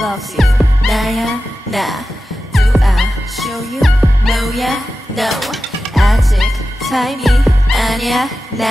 loves you. Da ya, da. Do I show you? No ya, no. 아직 타이밍 아니야, 난.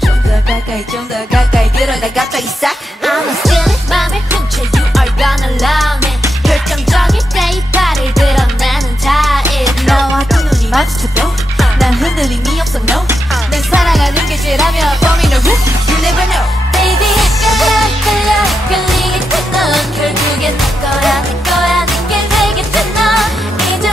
좀더 가까이, 좀 더 가까이 들어가 갑자기 싹. I'm a silly, 맘에 훔쳐. You are gonna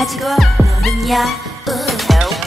가지고 노느냐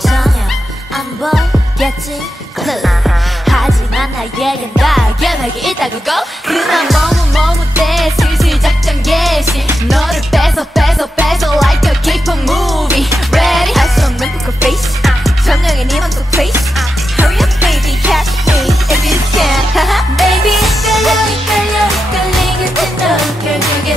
전혀 안 보겠지. 하지만 나에겐 다 계획이 있다고 고. 그만 머무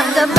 I'm the